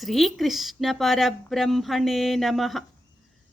శ్రీకృష్ణ పరబ్రహ్మణే నమ.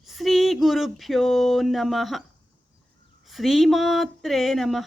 శ్రీ గురుభ్యో నమ. శ్రీమాత్రే నమ.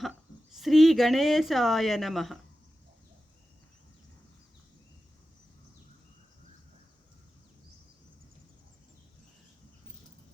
శ్రీ గణేశాయ నమ.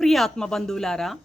ప్రియాత్మ బంధువులారా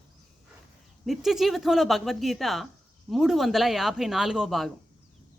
నిత్య జీవితంలో భగవద్గీత మూడు వందల యాభై నాలుగవ భాగం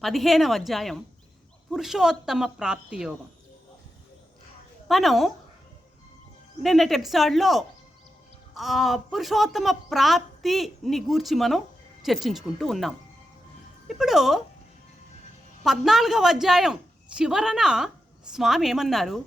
పదిహేనవ అధ్యాయం పురుషోత్తమ ప్రాప్తి యోగం. మనం నిన్నటి ఎపిసోడ్లో పురుషోత్తమ ప్రాప్తిని గూర్చి మనం చర్చించుకుంటూ ఉన్నాం. ఇప్పుడు పద్నాలుగవ అధ్యాయం చివరన స్వామి ఏమన్నారు?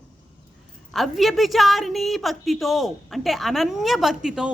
అవ్యభిచారిణీ భక్తితో అంటే అనన్య భక్తితో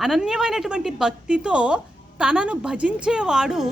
అనన్యమైనటువంటి భక్తితో తనను భజించేవాడు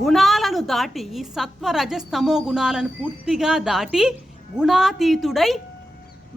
గుణాలను దాటి ఈ సత్వరజస్తమో గుణాలను పూర్తిగా దాటి గుణాతీతుడై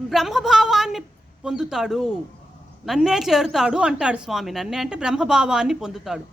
బ్రహ్మభావాన్ని పొందుతాడు. నన్నే చేరుతాడు అంటాడు స్వామి. నన్నే అంటే బ్రహ్మభావాన్ని పొందుతాడు.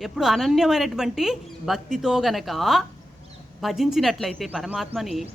ఎప్పుడు అనన్యమైనటువంటి భక్తితో గనక భజించినట్లయితే పరమాత్మని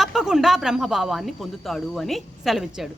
తప్పకుండా బ్రహ్మభావాన్ని పొందుతాడు అని సెలవిచ్చాడు.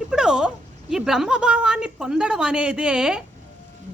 ఇప్పుడు ఈ బ్రహ్మభావాన్ని పొందడం అనేదే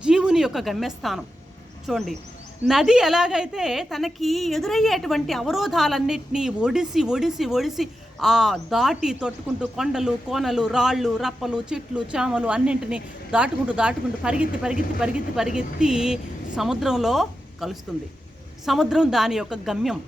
జీవుని యొక్క గమ్యస్థానం. చూడండి నది ఎలాగైతే తనకి ఎదురయ్యేటువంటి అవరోధాలన్నింటినీ ఒడిసి ఒడిసి ఒడిసి ఆ దాటి తొట్టుకుంటూ కొండలు కోనలు రాళ్ళు రప్పలు చెట్లు చామలు అన్నింటినీ దాటుకుంటూ దాటుకుంటూ పరిగెత్తి పరిగెత్తి పరిగెత్తి పరిగెత్తి సముద్రంలో కలుస్తుంది. సముద్రం దాని యొక్క గమ్యం.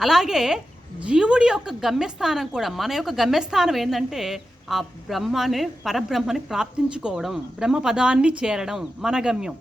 అలాగే జీవుడి యొక్క గమ్యస్థానం కూడా మన యొక్క గమ్యస్థానం ఏంటంటే ఆ బ్రహ్మాన్ని పరబ్రహ్మని ప్రాప్తించుకోవడం బ్రహ్మ పదాన్ని చేరడం మన గమ్యం.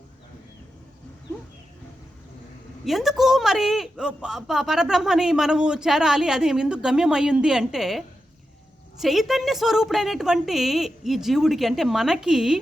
ఎందుకు మరి ప- ప- పరబ్రహ్మని మనము చేరాలి అది ఎందుకు గమ్యం అయ్యింది అంటే చైతన్య స్వరూపుడైనటువంటి ఈ జీవుడికి అంటే మనకి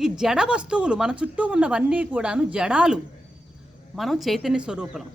ఈ జడ వస్తువులు మన చుట్టూ ఉన్నవన్నీ కూడాను జడాలు. మనం చైతన్య స్వరూపులం.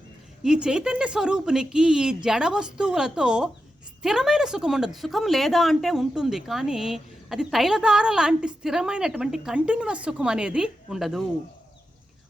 ఈ చైతన్య స్వరూపునికి ఈ జడ వస్తువులతో స్థిరమైన సుఖం ఉండదు. సుఖం లేదా అంటే ఉంటుంది కానీ అది తైలధార లాంటి స్థిరమైనటువంటి కంటిన్యూస్ సుఖం అనేది ఉండదు.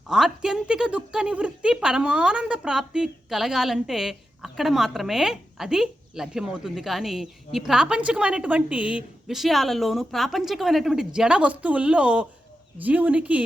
ఆత్యంతిక దుఃఖ నివృత్తి పరమానంద ప్రాప్తి కలగాలంటే అక్కడ మాత్రమే అది లభ్యమవుతుంది. కానీ ఈ ప్రాపంచికమైనటువంటి విషయాలలోనూ ప్రాపంచికమైనటువంటి జడ వస్తువుల్లో జీవునికి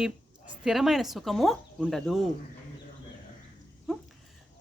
స్థిరమైన సుఖము ఉండదు.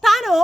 తాను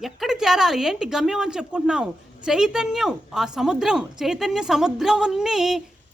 ఎక్కడ చేరాలి? ఏంటి గమ్యం అని చెప్పుకుంటున్నాం చైతన్యం ఆ సముద్రం చైతన్య సముద్రంని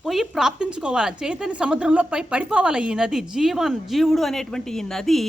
పోయి ప్రాప్తించుకోవాలి? చైతన్య సముద్రంలో పై పడిపోవాలి ఈ నది? జీవన్ జీవుడు అనేటువంటి ఈ నది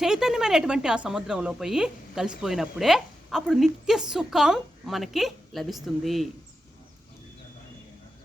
చైతన్యమైనటువంటి ఆ సముద్రంలో పోయి కలిసిపోయినప్పుడే అప్పుడు నిత్య సుఖం మనకి లభిస్తుంది.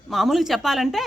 మామూలుగా చెప్పాలంటే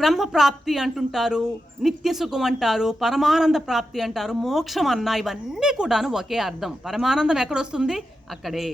బ్రహ్మ ప్రాప్తి అంటుంటారు నిత్య సుఖం అంటారు పరమానంద ప్రాప్తి అంటారు మోక్షం అన్న ఇవన్నీ కూడాను ఒకే అర్థం. పరమానందం ఎక్కడొస్తుంది అక్కడే.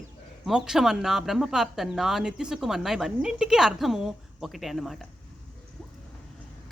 మోక్షమన్నా బ్రహ్మప్రాప్తన్నా నిత్యసుఖమన్నా అన్నా ఇవన్నింటికీ అర్థము ఒకటే అన్నమాట.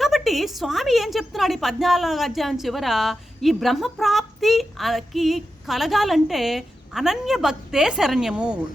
కాబట్టి స్వామి ఏం చెప్తున్నాడు ఈ పద్నాలుగు అధ్యాయం చివర? ఈ బ్రహ్మప్రాప్తికి కలగాలంటే అనన్య భక్తే శరణ్యము.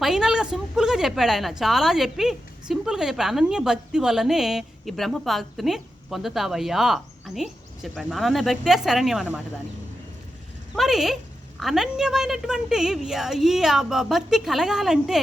ఫైనల్గా సింపుల్గా చెప్పాడు ఆయన. చాలా చెప్పి సింపుల్గా చెప్పాడు. అనన్య భక్తి వల్లనే ఈ బ్రహ్మప్రాప్తిని పొందుతావయ్యా అని చెప్పాడు. అనన్య భక్తే శరణ్యం అన్నమాట దానికి. మరి అనన్యమైనటువంటి ఈ భక్తి కలగాలంటే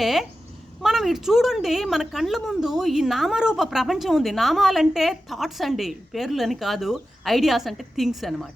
మనం ఇటు చూడండి మన కళ్ళ ముందు ఈ నామరూప ప్రపంచం ఉంది. నామాలంటే థాట్స్ అండి. పేర్లని కాదు ఐడియాస్ అంటే థింగ్స్ అన్నమాట.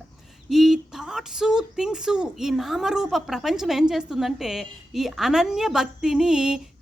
ఈ థాట్స్ థింగ్స్ ఈ నామరూప ప్రపంచం ఏం చేస్తుందంటే ఈ అనన్య భక్తిని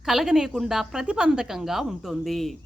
కలగనీయకుండా ప్రతిబంధకంగా ఉంటుంది.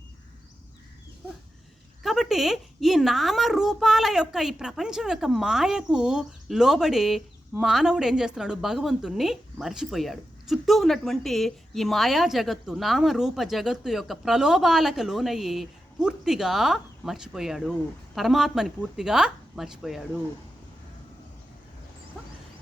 కాబట్టి ఈ నామరూపాల యొక్క ఈ ప్రపంచం యొక్క మాయకు లోబడి మానవుడు ఏం చేస్తున్నాడు? భగవంతుణ్ణి మర్చిపోయాడు. చుట్టూ ఉన్నటువంటి ఈ మాయా జగత్తు నామరూప జగత్తు యొక్క ప్రలోభాలకు లోనయ్యి పూర్తిగా మర్చిపోయాడు. పరమాత్మని పూర్తిగా మర్చిపోయాడు.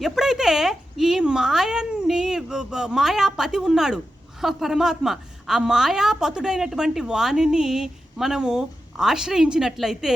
ఎప్పుడైతే ఈ మాయన్ని మాయాపతి ఉన్నాడు పరమాత్మ ఆ మాయాపతుడైనటువంటి వాణిని మనము ఆశ్రయించినట్లయితే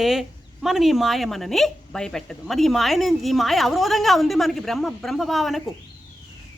మనం ఈ మాయ మనని భయపెట్టదు. మరి ఈ మాయని ఈ మాయ అవరోధంగా ఉంది మనకి బ్రహ్మ బ్రహ్మభావనకు.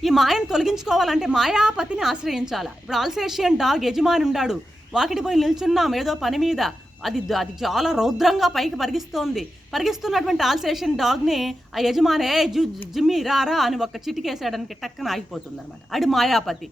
ఈ మాయను తొలగించుకోవాలంటే మాయాపతిని ఆశ్రయించాలా? ఇప్పుడు ఆల్సేషియన్ డాగ్ యజమాని ఉన్నాడు వాకిటి పోయి నిల్చున్నాం ఏదో పని మీద. అది అది చాలా రౌద్రంగా పైకి పరిగిస్తోంది. పరిగిస్తున్నటువంటి ఆల్సేషన్ డాగ్ని ఆ యజమాని ఏ జు జిమ్మి రారా అని ఒక చిటికేసాడానికి టక్కన ఆగిపోతుంది అనమాట అది మాయాపతి.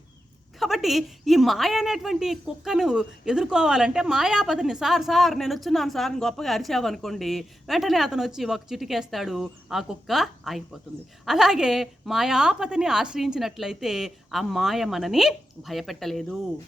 కాబట్టి ఈ మాయ అనేటువంటి కుక్కను ఎదుర్కోవాలంటే మాయాపతిని సార్ సార్ నేను వచ్చున్నాను సార్ అని గొప్పగా అరిచావనుకోండి వెంటనే అతను వచ్చి ఒక చిటికేస్తాడు ఆ కుక్క ఆగిపోతుంది. అలాగే మాయాపతిని ఆశ్రయించినట్లయితే ఆ మాయ మనని భయపెట్టలేదు.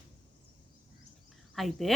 అయితే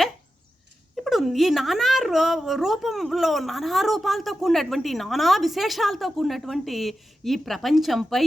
ఇప్పుడు ఈ నానా రూ రూపంలో నానా రూపాలతో కూడినటువంటి నానా విశేషాలతో కూడినటువంటి ఈ ప్రపంచంపై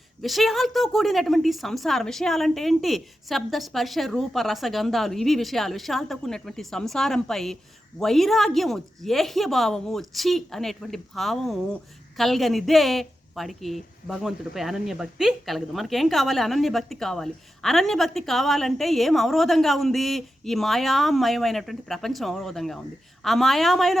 విషయాలతో కూడినటువంటి సంసార విషయాలంటే ఏంటి? శబ్ద స్పర్శ రూప రసగంధాలు ఇవి విషయాలు. విషయాలతో కూడినటువంటి సంసారంపై వైరాగ్యము ఏహ్యభావము చి అనేటువంటి భావము కలగనిదే వాడికి భగవంతుడిపై అనన్య భక్తి కలగదు. మనకేం కావాలి? అనన్య భక్తి కావాలి. అనన్య భక్తి కావాలంటే ఏం అవరోధంగా ఉంది? ఈ మాయామయమైనటువంటి ప్రపంచం అవరోధంగా ఉంది. ఆ మాయామయమైన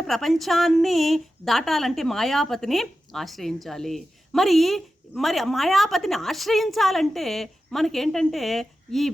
ప్రపంచాన్ని దాటాలంటే మాయాపతిని ఆశ్రయించాలి. మరి మరి మాయాపతిని ఆశ్రయించాలంటే మనకేంటంటే ఈ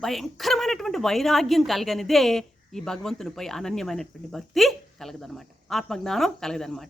భయంకరమైనటువంటి వైరాగ్యం కలగనిదే ఈ భగవంతునిపై అనన్యమైనటువంటి భక్తి కలగదనమాట ఆత్మజ్ఞానం కలగదనమాట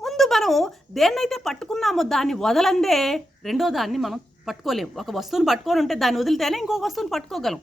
ముందు మనం దేన్నైతే పట్టుకున్నామో దాన్ని వదలందే రెండో దాన్ని మనం పట్టుకోలేం. ఒక వస్తువుని పట్టుకొని ఉంటే దాన్ని వదిలితేనే ఇంకో వస్తువుని పట్టుకోగలం.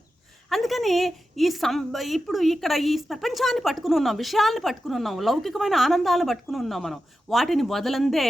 అందుకని ఈ సం ఇప్పుడు ఇక్కడ ఈ ప్రపంచాన్ని పట్టుకుని ఉన్నాం విషయాల్ని పట్టుకుని ఉన్నాం లౌకికమైన ఆనందాలను పట్టుకుని ఉన్నాం మనం. వాటిని వదలందే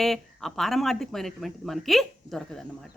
ఆ పారమార్థికమైనటువంటిది మనకి దొరకదన్నమాట.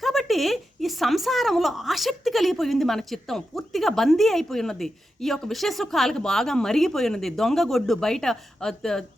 కాబట్టి ఈ సంసారంలో ఆసక్తి కలిగిపోయింది మన చిత్తం. పూర్తిగా బందీ అయిపోయి ఉన్నది ఈ యొక్క విషయ సుఖాలకు బాగా మరిగిపోయి ఉన్నది దొంగగొడ్డు బయట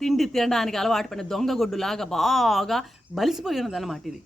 తిండి తినడానికి అలవాటు పడిన దొంగగొడ్డు లాగా బాగా బలిసిపోయి ఉన్నది అనమాట ఇది.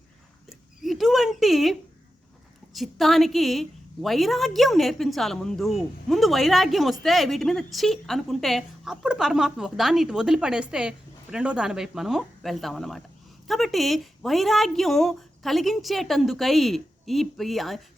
ఇటువంటి చిత్తానికి వైరాగ్యం నేర్పించాలి ముందు. ముందు వైరాగ్యం వస్తే వీటి మీద చి అనుకుంటే అప్పుడు పరమాత్మ ఒక దాన్ని ఇటు వదిలిపడేస్తే రెండో దాని వైపు మనము వెళ్తామన్నమాట. కాబట్టి వైరాగ్యం కలిగించేటందుకై ఈ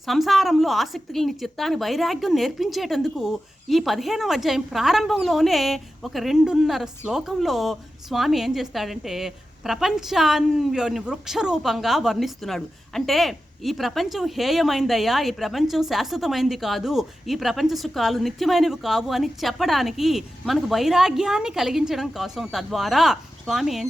సంసారంలో ఆసక్తి చిత్తాన్ని వైరాగ్యం నేర్పించేటందుకు ఈ పదిహేనవ అధ్యాయం ప్రారంభంలోనే ఒక రెండున్నర శ్లోకంలో స్వామి ఏం చేస్తాడంటే ప్రపంచాన్ని వృక్ష రూపంగా వర్ణిస్తున్నాడు. అంటే ఈ ప్రపంచం హేయమైందయ్యా ఈ ప్రపంచం శాశ్వతమైంది కాదు ఈ ప్రపంచ సుఖాలు నిత్యమైనవి కావు అని చెప్పడానికి మనకు వైరాగ్యాన్ని కలిగించడం కోసం తద్వారా స్వామి ఏం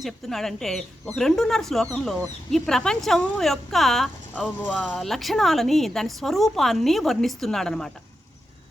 చెప్తున్నాడంటే ఒక రెండున్నర శ్లోకంలో ఈ ప్రపంచం యొక్క లక్షణాలని దాని స్వరూపాన్ని వర్ణిస్తున్నాడనమాట.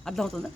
అర్థమవుతుందా?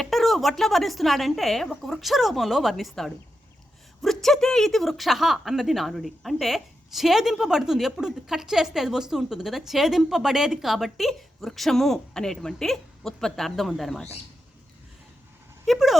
ఎట్టరు వట్ల వర్ణిస్తున్నాడంటే ఒక వృక్ష రూపంలో వర్ణిస్తాడు. వృక్షతే ఇది వృక్ష అన్నది నానుడి. అంటే ఛేదింపబడుతుంది. ఎప్పుడు కట్ చేస్తే అది వస్తూ ఉంటుంది కదా. ఛేదింపబడేది కాబట్టి వృక్షము అనేటువంటి ఉత్పత్తి అర్థం ఉందన్నమాట. ఇప్పుడు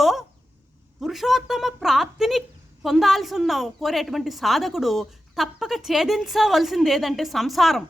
పురుషోత్తమ ప్రాప్తిని పొందాల్సి ఉన్న కోరేటువంటి సాధకుడు తప్పక ఛేదించవలసింది ఏదంటే సంసారం.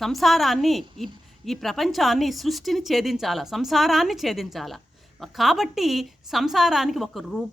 సంసారాన్ని ఈ ఈ ప్రపంచాన్ని సృష్టిని ఛేదించాల. సంసారాన్ని ఛేదించాలా. కాబట్టి సంసారానికి ఒక రూప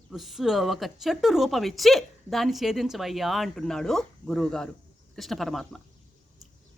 ఒక చెట్టు రూపం ఇచ్చి దాన్ని ఛేదించవయ్యా అంటున్నాడు గురువుగారు కృష్ణ పరమాత్మ.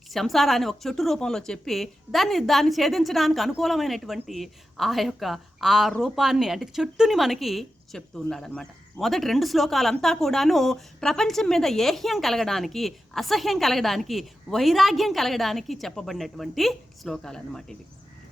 సంసారాన్ని ఒక చెట్టు రూపంలో చెప్పి దాన్ని దాన్ని ఛేదించడానికి అనుకూలమైనటువంటి ఆ యొక్క ఆ రూపాన్ని అంటే చెట్టుని మనకి చెప్తూ ఉన్నాడనమాట మొదటి రెండు శ్లోకాలంతా కూడాను ప్రపంచం మీద ఏహ్యం కలగడానికి అసహ్యం కలగడానికి వైరాగ్యం కలగడానికి చెప్పబడినటువంటి శ్లోకాలు అనమాట ఇవి.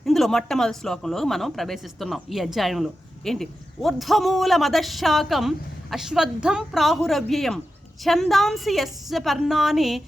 ఇందులో మొట్టమొదటి శ్లోకంలో మనం ప్రవేశిస్తున్నాం ఈ అధ్యాయంలో ఏంటి? ఊర్ధ్వమూల మదశాకం అశ్వద్ధం ప్రాహురవ్యయం ఛందాంసి యస్య పర్ణాని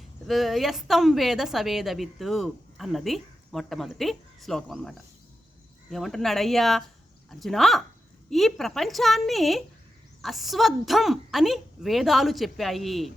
యస్తం వేద సవేదవిత్తు అన్నది మొట్టమొదటి శ్లోకం అన్నమాట. ఏమంటున్నాడయ్యా? అర్జున ఈ ప్రపంచాన్ని అశ్వద్ధం అని వేదాలు చెప్పాయి.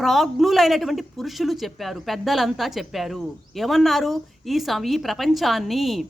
ప్రాజ్ఞులైనటువంటి పురుషులు చెప్పారు పెద్దలంతా చెప్పారు. ఏమన్నారు? ఈ సం ఈ ప్రపంచాన్ని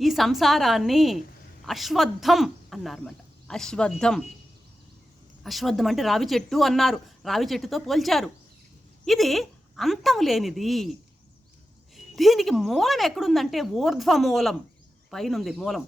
ఈ సంసారాన్ని అశ్వద్ధం అన్నారన్నమాట. అశ్వద్ధం. అశ్వద్ధం అంటే రావి చెట్టు అన్నారు. రావి చెట్టుతో పోల్చారు. ఇది అంతం లేనిది. దీనికి మూలం ఎక్కడుందంటే ఊర్ధ్వ మూలం పైనుంది మూలం.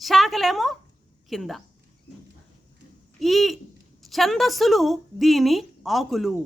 శాఖలేమో కింద. ఈ ఛందస్సులు దీని ఆకులు.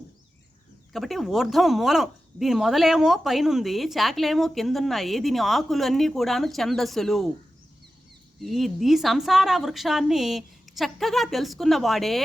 కాబట్టి ఊర్ధం మూలం దీని మొదలేమో పైనుంది చాకలేమో కిందున్నాయి దీని ఆకులు అన్నీ కూడాను ఛందస్సులు. ఈ ఈ సంసార వృక్షాన్ని చక్కగా తెలుసుకున్న వాడే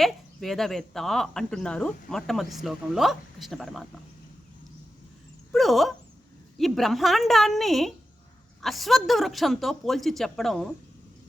వేదవేత్త అంటున్నారు మొట్టమొదటి శ్లోకంలో కృష్ణ పరమాత్మ. ఇప్పుడు ఈ బ్రహ్మాండాన్ని అశ్వత్థ వృక్షంతో పోల్చి చెప్పడం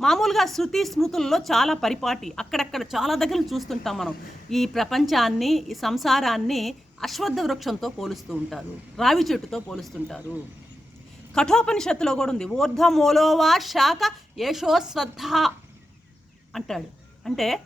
మామూలుగా శృతి స్మృతుల్లో చాలా పరిపాటి. అక్కడక్కడ చాలా దగ్గర చూస్తుంటాం మనం. ఈ ప్రపంచాన్ని ఈ సంసారాన్ని అశ్వత్థ వృక్షంతో పోలుస్తూ ఉంటారు. రావి చెట్టుతో పోలుస్తుంటారు. కఠోపనిషత్తులో కూడా ఉంది. ఊర్ధమూలోవా శాఖ యశోస్వద్ధ అంటాడు. అంటే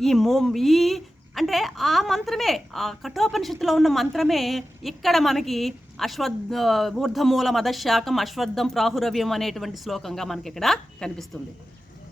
ఈ మో ఈ అంటే ఆ మంత్రమే ఆ కఠోపనిషత్తులో ఉన్న మంత్రమే ఇక్కడ మనకి అశ్వద్ధ ఊర్ధమూల మదశాఖం అశ్వద్ధం ప్రాహురవ్యం అనేటువంటి శ్లోకంగా మనకి ఇక్కడ కనిపిస్తుంది.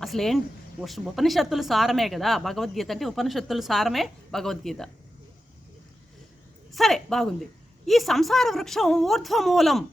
అసలు ఏం ఉపనిషత్తులు ఉపనిషత్తుల సారమే కదా? భగవద్గీత అంటే ఉపనిషత్తుల సారమే భగవద్గీత. సరే బాగుంది. ఈ సంసార వృక్షం ఊర్ధ్వమూలం.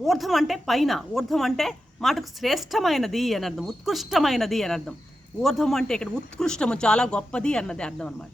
ఊర్ధ్వం అంటే పైన ఊర్ధ్వం అంటే మాటకు శ్రేష్టమైనది అని అర్థం ఉత్కృష్టమైనది అని అర్థం. ఊర్ధ్వం అంటే ఇక్కడ ఉత్కృష్టము చాలా గొప్పది అన్నది అర్థం అనమాట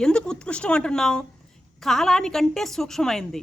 ఎందుకు ఉత్కృష్టం అంటున్నాం? కాలానికంటే సూక్ష్మమైంది.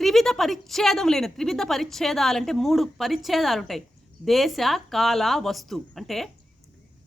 త్రివిధ పరిచ్ఛేదం లేని త్రివిధ పరిచ్ఛేదాలంటే మూడు పరిచ్ఛేదాలు ఉంటాయి దేశ కాల వస్తు. అంటే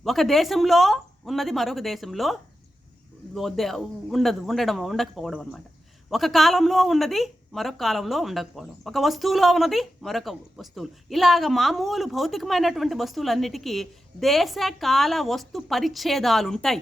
ఒక దేశంలో ఉన్నది మరొక దేశంలో ఉండదు ఉండడం ఉండకపోవడం అనమాట ఒక కాలంలో ఉన్నది మరొక కాలంలో ఉండకపోవడం. ఒక వస్తువులో ఉన్నది మరొక వస్తువులు. ఇలాగ మామూలు భౌతికమైనటువంటి వస్తువులన్నిటికీ దేశ కాల వస్తు పరిచ్ఛేదాలు ఉంటాయి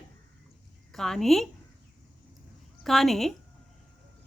కానీ కానీ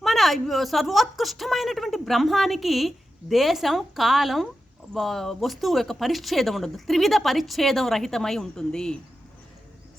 మన సర్వోత్కృష్టమైనటువంటి బ్రహ్మానికి దేశం కాలం వ- వస్తువు యొక్క పరిచ్ఛేదం ఉండదు. త్రివిధ పరిచ్ఛేదం రహితమై ఉంటుంది.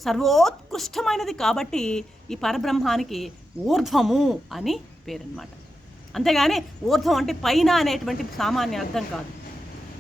సర్వోత్కృష్టమైనది కాబట్టి ఈ పరబ్రహ్మానికి ఊర్ధ్వము అని పేరన్నమాట. అంతేగాని ఊర్ధ్వం అంటే పైన అనేటువంటి సామాన్య అర్థం కాదు.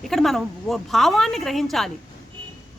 ఇక్కడ మనం భావాన్ని గ్రహించాలి.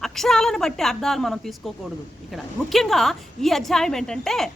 అక్షరాలను బట్టి అర్థాలు మనం తీసుకోకూడదు ఇక్కడ. ముఖ్యంగా ఈ అధ్యాయం ఏంటంటే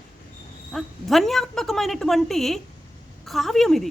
ధ్వన్యాత్మకమైనటువంటి కావ్యం ఇది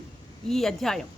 ఈ అధ్యాయం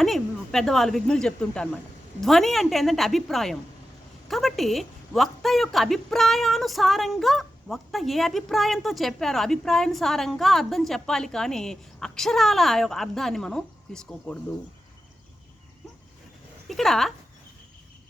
అని పెద్దవాళ్ళు విఘ్నులు చెప్తుంటారు అనమాట ధ్వని అంటే ఏంటంటే అభిప్రాయం. కాబట్టి వక్త యొక్క అభిప్రాయానుసారంగా వక్త ఏ అభిప్రాయంతో చెప్పారో అభిప్రాయానుసారంగా అర్థం చెప్పాలి కానీ అక్షరాల యొక్క అర్థాన్ని మనం తీసుకోకూడదు. ఇక్కడ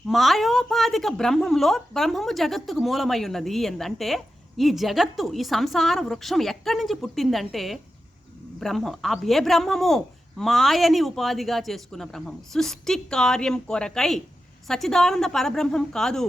మాయోపాధిక బ్రహ్మంలో బ్రహ్మము జగత్తుకు మూలమై ఉన్నది అంటే ఈ జగత్తు ఈ సంసార వృక్షం ఎక్కడి నుంచి పుట్టిందంటే బ్రహ్మం. ఆ ఏ బ్రహ్మము మాయని ఉపాధిగా చేసుకున్న బ్రహ్మము. సృష్టి కార్యం కొరకై సచిదానంద పరబ్రహ్మం కాదు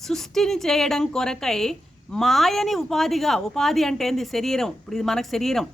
సృష్టిని చేయడం కొరకై మాయని ఉపాధిగా ఉపాధి అంటే ఏంది? శరీరం. ఇప్పుడు ఇది మనకు శరీరం.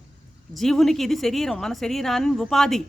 జీవునికి ఇది శరీరం మన శరీరాన్ని ఉపాధి.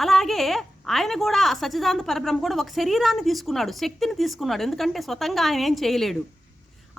అలాగే ఆయన కూడా సచిదానంద పరబ్రహ్మ కూడా ఒక శరీరాన్ని తీసుకున్నాడు శక్తిని తీసుకున్నాడు. ఎందుకంటే స్వతంగా ఆయన ఏం చేయలేడు.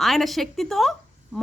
ఆయన శక్తితో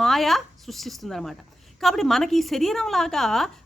మాయ సృష్టిస్తుందన్నమాట. కాబట్టి మనకి ఈ శరీరం లాగా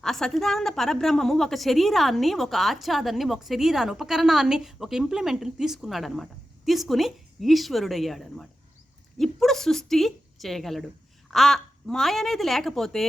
ఆ సతిదానంద పరబ్రహ్మము ఒక శరీరాన్ని ఒక ఆచ్ఛాదాన్ని ఒక శరీరాన్ని ఉపకరణాన్ని ఒక ఇంప్లిమెంట్ని తీసుకున్నాడు అనమాట తీసుకుని ఈశ్వరుడయ్యాడు అనమాట ఇప్పుడు సృష్టి చేయగలడు. ఆ మాయ అనేది లేకపోతే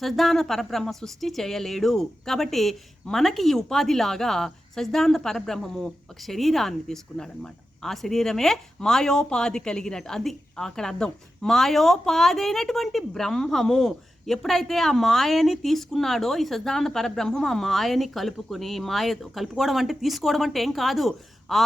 సజ్దానంద పరబ్రహ్మ సృష్టి చేయలేడు. కాబట్టి మనకి ఈ ఉపాధిలాగా సజ్జానంద పరబ్రహ్మము ఒక శరీరాన్ని తీసుకున్నాడనమాట ఆ శరీరమే మాయోపాధి కలిగినట్టు. అది అక్కడ అర్థం. మాయోపాధి అయినటువంటి బ్రహ్మము ఎప్పుడైతే ఆ మాయని తీసుకున్నాడో ఈ సజ్జానంద పరబ్రహ్మం ఆ మాయని కలుపుకొని మాయ కలుపుకోవడం అంటే తీసుకోవడం అంటే ఏం కాదు. ఆ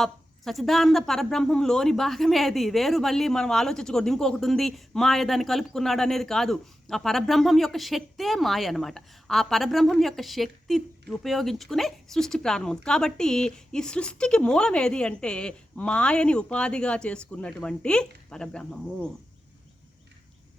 సచిదానంద పరబ్రహ్మంలోని భాగమే అది. వేరు మళ్ళీ మనం ఆలోచించకూడదు. ఇంకొకటి ఉంది మాయ దాన్ని కలుపుకున్నాడు అనేది కాదు. ఆ పరబ్రహ్మం యొక్క శక్తే మాయ అనమాట ఆ పరబ్రహ్మం యొక్క శక్తి ఉపయోగించుకునే సృష్టి ప్రారంభం కాబట్టి ఈ సృష్టికి మూలం ఏది అంటే మాయని ఉపాధిగా చేసుకున్నటువంటి పరబ్రహ్మము.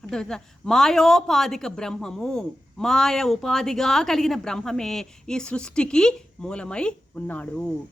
అర్థమవుతుందా మాయోపాధిక బ్రహ్మము మాయ ఉపాధిగా కలిగిన బ్రహ్మమే ఈ సృష్టికి మూలమై ఉన్నాడు.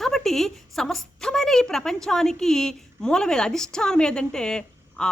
కాబట్టి సమస్తమైన ఈ ప్రపంచానికి మూలమేద అధిష్టానం ఏదంటే ఆ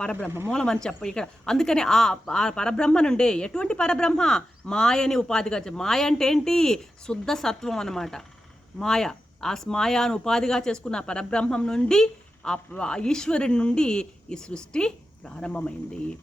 పరబ్రహ్మ మూలం అని చెప్ప ఇక్కడ అందుకని ఆ ఆ పరబ్రహ్మ నుండే ఎటువంటి పరబ్రహ్మ? మాయని ఉపాధిగా మాయ అంటే ఏంటి? శుద్ధ సత్వం అనమాట మాయ. ఆ మాయాను ఉపాధిగా చేసుకున్న పరబ్రహ్మం నుండి ఆ ఆ ఈశ్వరుడి నుండి ఈ సృష్టి ప్రారంభమైంది.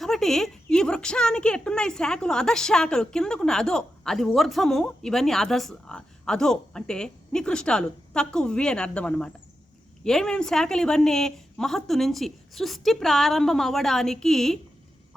కాబట్టి ఈ వృక్షానికి ఎట్టున్నాయి శాఖలు? అధశాఖలు. కిందకున్న అదో అది ఊర్ధ్వము ఇవన్నీ అధస్ అధో అంటే నికృష్టాలు తక్కువవి అని అర్థం అనమాట ఏమేమి శాఖలు ఇవన్నీ? మహత్తు నుంచి సృష్టి ప్రారంభం అవ్వడానికి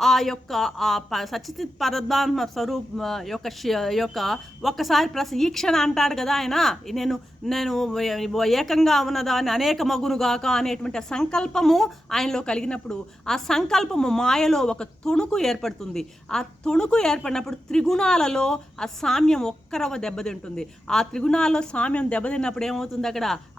ఆ యొక్క ఆ ప సచిత్ పరబ్రహ్మ స్వరూప యొక్క యొక్క ఒక్కసారి ప్రస ఈక్షణ అంటాడు కదా ఆయన. నేను నేను ఏకంగా ఉన్నదాన్ని అనేక మగునుగాక అనేటువంటి ఆ సంకల్పము ఆయనలో కలిగినప్పుడు ఆ సంకల్పము మాయలో ఒక తొణుకు ఏర్పడుతుంది. ఆ తొణుకు ఏర్పడినప్పుడు త్రిగుణాలలో ఆ సామ్యం ఒక్కరవ దెబ్బతింటుంది. ఆ త్రిగుణాల్లో సామ్యం దెబ్బతిన్నప్పుడు ఏమవుతుంది అక్కడ?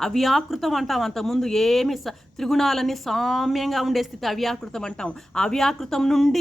అవ్యాకృతం అంటాం. అంతకుముందు ఏమి స- త్రిగుణాలన్నీ సామ్యంగా ఉండే స్థితి అవ్యాకృతం అంటాం. అవ్యాకృతం నుండి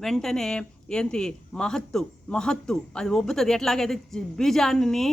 వెంటనే ఏంటి మహత్తు మహత్తు. అది ఉబ్బుతుంది. ఎట్లాగైతే బీజాన్ని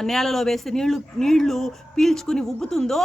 నేలలో వేస్తే నీళ్ళు నీళ్ళు పీల్చుకుని ఉబ్బుతుందో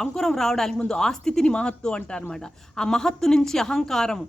అంకురం రావడానికి ముందు ఆ స్థితిని మహత్తు అంటారనమాట ఆ మహత్తు నుంచి అహంకారం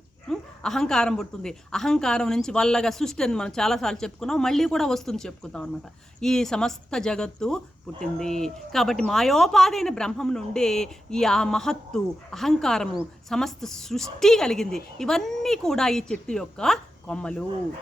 అహంకారం పుడుతుంది. అహంకారం నుంచి వల్లగా సృష్టి అని మనం చాలాసార్లు చెప్పుకున్నాం. మళ్ళీ కూడా వస్తుంది చెప్పుకుందాం అనమాట ఈ సమస్త జగత్తు పుట్టింది. కాబట్టి మాయోపాధైన బ్రహ్మం నుండి ఈ ఆ మహత్తు అహంకారము సమస్త సృష్టి కలిగింది. ఇవన్నీ కూడా ఈ చెట్టు యొక్క కొమ్మలు.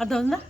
అర్థమవుతుందా?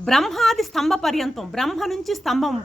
బ్రహ్మాది స్తంభ పర్యంతం బ్రహ్మ నుంచి స్తంభం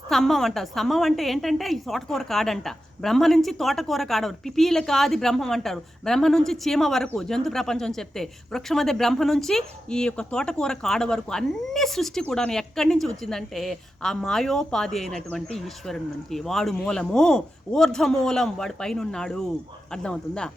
స్తంభం అంట. స్తంభం అంటే ఏంటంటే ఈ తోటకూర కాడంట. బ్రహ్మ నుంచి తోటకూర కాడ పిపీల కాది బ్రహ్మం అంటారు. బ్రహ్మ నుంచి చీమ వరకు జంతు ప్రపంచం చెప్తే. వృక్షమదే బ్రహ్మ నుంచి ఈ యొక్క తోటకూర కాడ వరకు అన్ని సృష్టి కూడా ఎక్కడి నుంచి వచ్చిందంటే ఆ మాయోపాధి అయినటువంటి ఈశ్వరుని నుంచి. వాడు మూలము ఊర్ధ్వమూలం వాడు పైన ఉన్నాడు అర్థమవుతుందా?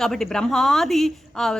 కాబట్టి బ్రహ్మాది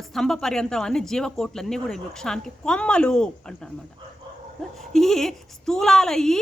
స్తంభ పర్యంతం అన్ని జీవకోట్లన్నీ కూడా ఈ వృక్షానికి కొమ్మలు అంటారన్నమాట. ఈ స్థూలాల ఈ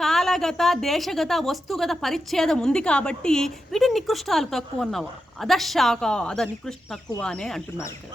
కాలగత దేశగత వస్తుగత పరిచ్ఛేదం ఉంది కాబట్టి వీటి నికృష్టాలు తక్కువ ఉన్నావు అధశాఖ అధ నికృష్ట తక్కువ అనే అంటున్నారు ఇక్కడ.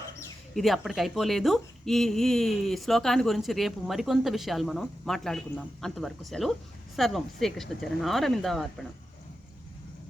ఇది అప్పటికి అయిపోలేదు. ఈ ఈ శ్లోకాన్ని గురించి రేపు మరికొంత విషయాలు మనం మాట్లాడుకుందాం. అంతవరకు సెలవు. సర్వం శ్రీకృష్ణ చరణారవింద అర్పణం